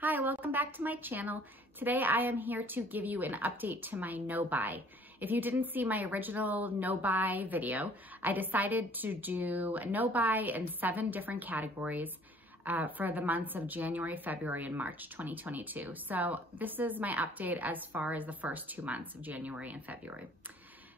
Hi, welcome back to my channel. Today I am here to give you an update to my no buy. If you didn't see my original no buy video, I decided to do a no buy in seven different categories uh, for the months of January, February, and March 2022. So this is my update as far as the first two months of January and February.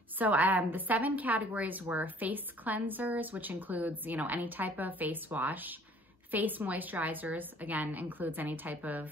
So um, the seven categories were face cleansers, which includes, you know, any type of face wash, face moisturizers, again, includes any type of,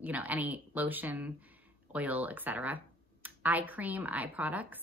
you know, any lotion, oil, etc. Eye cream, eye products.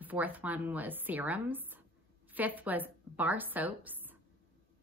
The fourth one was serums. Fifth was bar soaps.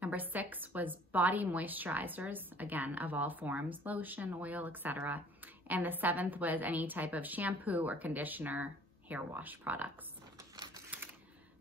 Number six was body moisturizers, again, of all forms, lotion, oil, etc. And the seventh was any type of shampoo or conditioner, hair wash products.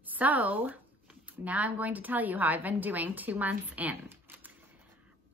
So now I'm going to tell you how I've been doing two months in.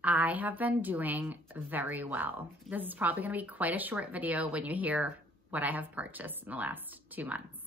I have been doing very well. This is probably gonna be quite a short video when you hear what I have purchased in the last two months.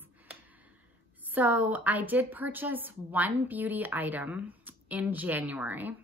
So I did purchase one beauty item in January.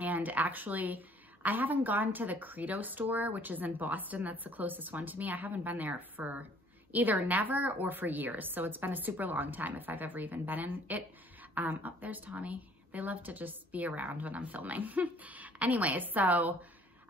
And actually, I haven't gone to the Credo store, which is in Boston. That's the closest one to me. I haven't been there for either never or for years. So it's been a super long time if I've ever even been in it. Um, oh, there's Tommy. They love to just be around when I'm filming. anyway, so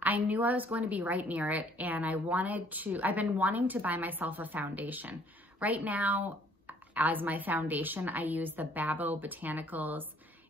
I knew I was going to be right near it and I wanted to, I've been wanting to buy myself a foundation. Right now, as my foundation, I use the Babo Botanicals.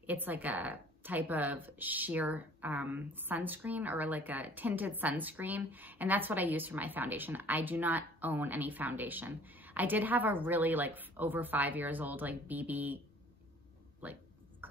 It's like a type of sheer um, sunscreen or like a tinted sunscreen. And that's what I use for my foundation. I do not own any foundation. I did have a really like over five years old like BB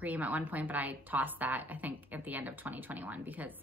cream at one point, but I tossed that I think at the end of 2021 because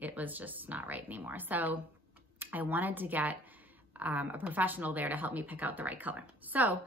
it was just not right anymore. So I wanted to get um, a professional there to help me pick out the right color. So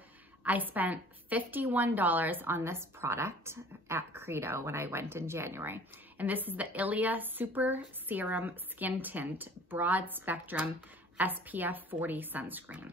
I spent $51 on this product at Credo when I went in January. And this is the Ilia Super Serum Skin Tint Broad Spectrum SPF 40 Sunscreen.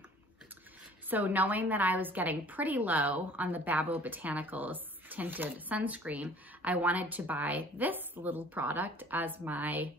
So knowing that I was getting pretty low on the Babo Botanicals tinted sunscreen, I wanted to buy this little product as my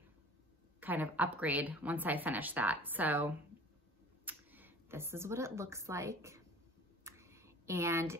kind of upgrade once I finish that. So this is what it looks like. And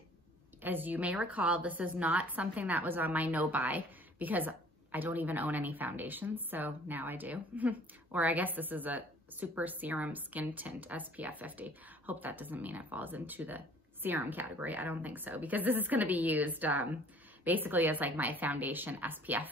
as you may recall, this is not something that was on my no buy because I don't even own any foundations. So now I do. or I guess this is a super serum skin tint SPF 50. Hope that doesn't mean it falls into the serum category. I don't think so because this is going to be used um, basically as like my foundation SPF.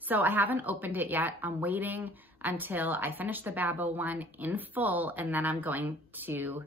So I haven't opened it yet. I'm waiting until I finish the Babo one in full and then I'm going to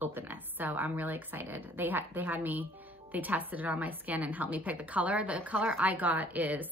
open this. So I'm really excited. They had they had me, they tested it on my skin and helped me pick the color. The color I got is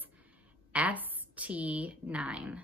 ST9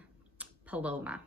Paloma.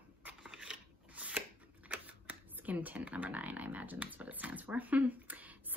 Skin tint number nine, I imagine that's what it stands for.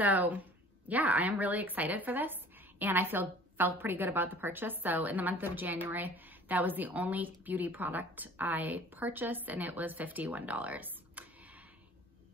so yeah, I am really excited for this and I feel felt pretty good about the purchase. So in the month of January, that was the only beauty product I purchased and it was $51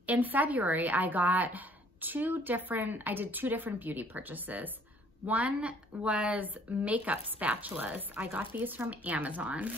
in February, I got two different, I did two different beauty purchases. One was makeup spatulas. I got these from Amazon.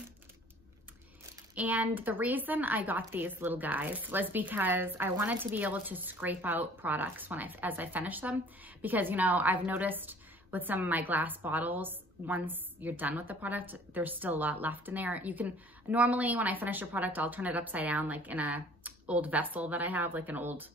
And the reason I got these little guys was because I wanted to be able to scrape out products when I, as I finish them. Because, you know, I've noticed with some of my glass bottles, once you're done with the product, there's still a lot left in there. You can, normally when I finish a product, I'll turn it upside down like in a old vessel that I have, like an old,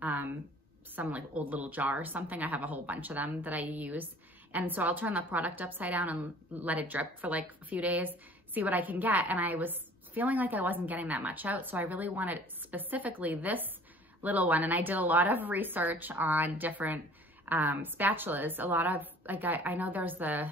um, some like old little jar or something. I have a whole bunch of them that I use. And so I'll turn the product upside down and let it drip for like a few days, see what I can get. And I was feeling like I wasn't getting that much out. So I really wanted specifically this little one. And I did a lot of research on different um, spatulas. A lot of, like, I, I know there's the,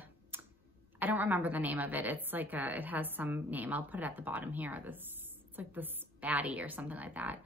I don't remember the name of it. It's like a, it has some name. I'll put it at the bottom here. This, it's like the spatty or something like that.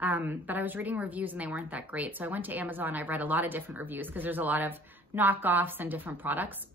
Um, but I was reading reviews and they weren't that great. So I went to Amazon. I read a lot of different reviews because there's a lot of knockoffs and different products.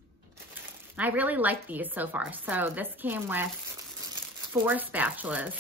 I really like these so far. So this came with four spatulas.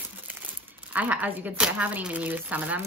I as you can see, I haven't even used some of them.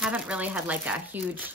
Haven't really had like a huge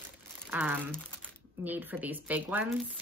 um, need for these big ones.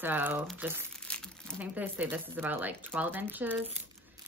So just, I think they say this is about like 12 inches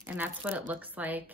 And that's what it looks like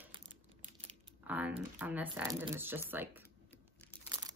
on, on this end. And it's just like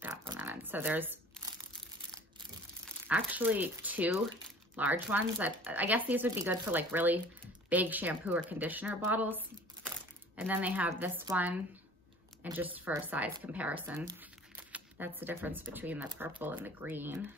that on that end. So there's actually two large ones that I guess these would be good for like really big shampoo or conditioner bottles. And then they have this one and just for a size comparison, that's the difference between the purple and the green.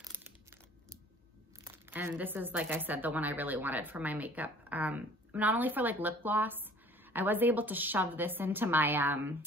And this is, like I said, the one I really wanted for my makeup. Um, not only for like lip gloss, I was able to shove this into my um,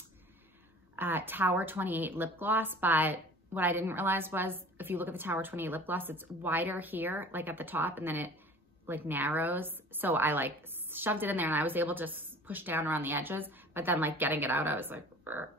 uh, Tower 28 lip gloss, but what I didn't realize was if you look at the Tower 28 lip gloss, it's wider here, like at the top, and then it like narrows. So I like shoved it in there and I was able to push down around the edges, but then like getting it out, I was like,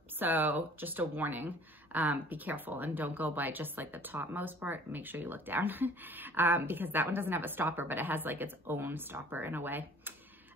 so just a warning. Um, be careful and don't go by just like the topmost part. Make sure you look down um, because that one doesn't have a stopper, but it has like its own stopper in a way.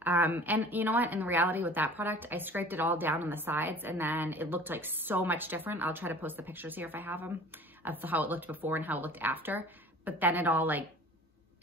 Um, and you know what, in reality with that product, I scraped it all down on the sides and then it looked like so much different. I'll try to post the pictures here if I have them of how it looked before and how it looked after. But then it all like,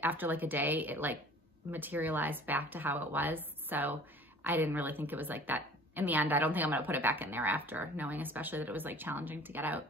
after like a day, it like materialized back to how it was. So I didn't really think it was like that. In the end, I don't think I'm gonna put it back in there after knowing especially that it was like challenging to get out.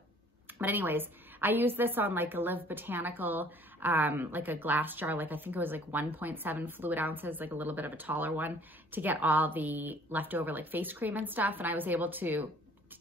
But anyways, I use this on like a Live Botanical um, like a glass jar, like I think it was like 1.7 fluid ounces, like a little bit of a taller one to get all the leftover like face cream and stuff. And I was able to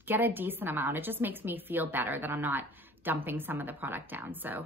get a decent amount. It just makes me feel better that I'm not dumping some of the product down. So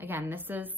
again, this is,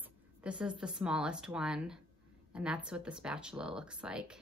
this is the smallest one and that's what the spatula looks like.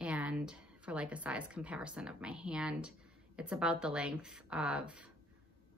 And for like a size comparison of my hand, it's about the length of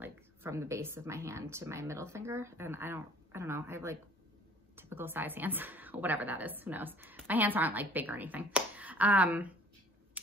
like from the base of my hand to my middle finger. And I don't I don't know, I have like typical size hands, whatever that is, who knows. My hands aren't like big or anything. Um,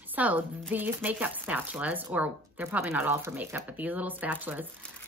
so these makeup spatulas, or they're probably not all for makeup, but these little spatulas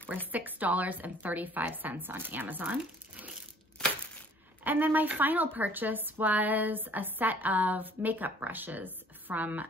were $6.35 on Amazon. And then my final purchase was a set of makeup brushes from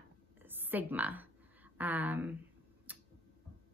Sigma. Um,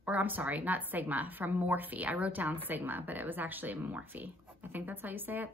or I'm sorry, not Sigma, from Morphe. I wrote down Sigma, but it was actually Morphe. I think that's how you say it.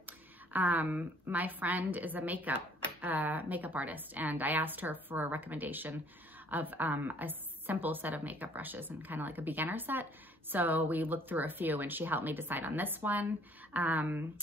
Um, my friend is a makeup uh, makeup artist, and I asked her for a recommendation of um, a simple set of makeup brushes and kind of like a beginner set. So we looked through a few, and she helped me decide on this one. Um,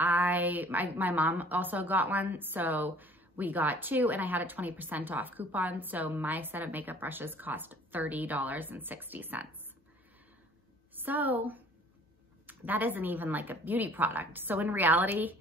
I my, my mom also got one, so we got two, and I had a 20% off coupon. So my set of makeup brushes cost $30.60. So that isn't even like a beauty product. So in reality,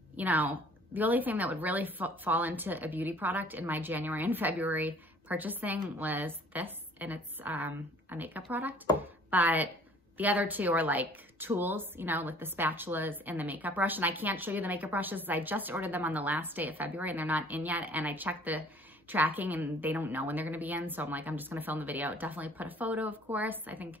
you know, the only thing that would really fall into a beauty product in my January and February purchasing was this, and it's um, a makeup product. But the other two are like tools, you know, like the spatulas and the makeup brush. And I can't show you the makeup brushes. I just ordered them on the last day of February and they're not in yet. And I checked the tracking and they don't know when they're going to be in. So I'm like, I'm just going to film the video. Definitely put a photo, of course. I think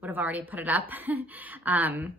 would have already put it up. um,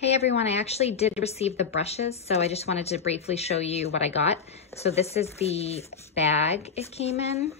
Hey everyone, I actually did receive the brushes, so I just wanted to briefly show you what I got. So this is the bag it came in,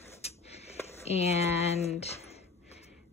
and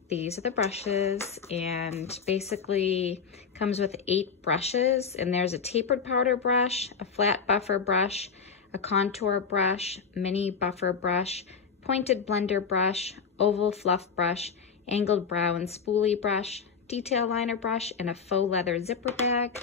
these are the brushes, and basically comes with eight brushes, and there's a tapered powder brush, a flat buffer brush, a contour brush, mini buffer brush, pointed blender brush, oval fluff brush, angled brow and spoolie brush, detail liner brush and a faux leather zipper bag.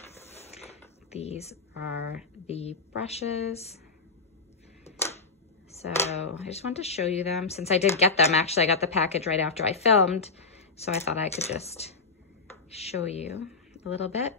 These are the brushes. So I just wanted to show you them since I did get them. Actually, I got the package right after I filmed. So I thought I could just show you a little bit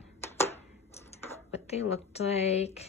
what they looked like.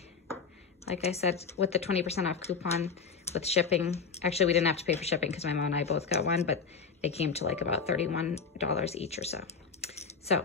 Like I said, with the 20% off coupon with shipping. Actually, we didn't have to pay for shipping because my mom and I both got one, but they came to like about $31 each or so. So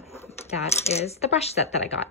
that is the brush set that I got.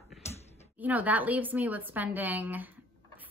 You know, that leaves me with spending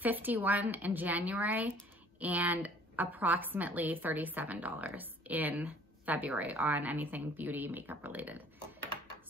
51 in January and approximately $37 in February on anything beauty makeup related.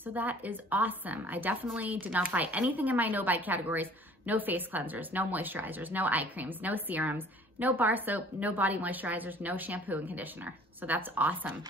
So that is awesome. I definitely did not buy anything in my no buy categories. No face cleansers, no moisturizers, no eye creams, no serums, no bar soap, no body moisturizers, no shampoo and conditioner. So that's awesome.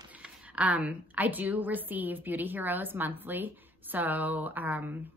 Um, I do receive Beauty Heroes monthly. So um,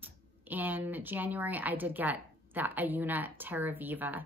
in January, I did get that Ayuna Terra Viva.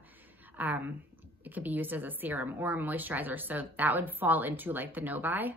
Um, it could be used as a serum or a moisturizer. So that would fall into like the no buy.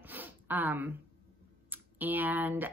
Um, and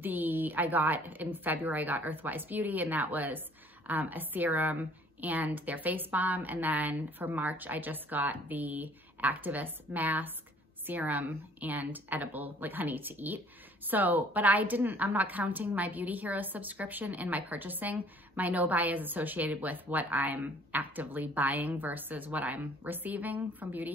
the, I got in February, I got Earthwise Beauty and that was um, a serum and their face balm. And then for March, I just got the Activist mask, serum, and edible, like honey to eat. So, but I didn't, I'm not counting my Beauty Hero subscription in my purchasing. My no buy is associated with what I'm actively buying versus what I'm receiving from Beauty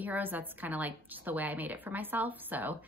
Heroes. That's kind of like just the way I made it for myself. So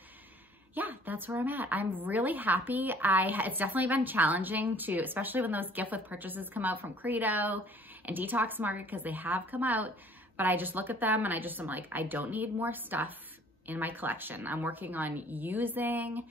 yeah, that's where I'm at. I'm really happy. I It's definitely been challenging to, especially when those gift with purchases come out from Credo and Detox Market because they have come out. But I just look at them and I just am like, I don't need more stuff in my collection. I'm working on using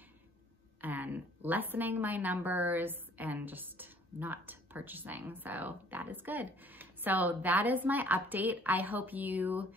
and lessening my numbers and just not purchasing. So that is good. So that is my update. I hope you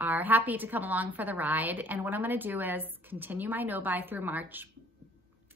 are happy to come along for the ride. And what I'm gonna do is continue my no buy through March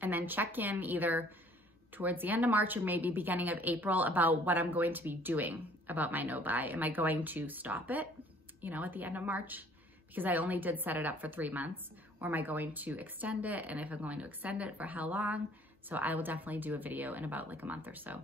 and then check in either towards the end of March or maybe beginning of April about what I'm going to be doing about my no buy. Am I going to stop it, you know, at the end of March? Because I only did set it up for three months. Or am I going to extend it? And if I'm going to extend it, for how long? So I will definitely do a video in about like a month or so.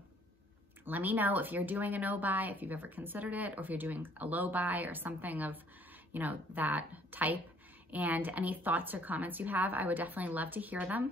Let me know if you're doing a no buy, if you've ever considered it, or if you're doing a low buy or something of, you know, that type. And any thoughts or comments you have, I would definitely love to hear them.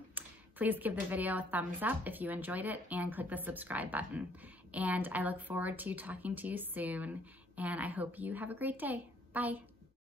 Please give the video a thumbs up if you enjoyed it and click the subscribe button. And I look forward to talking to you soon. And I hope you have a great day. Bye.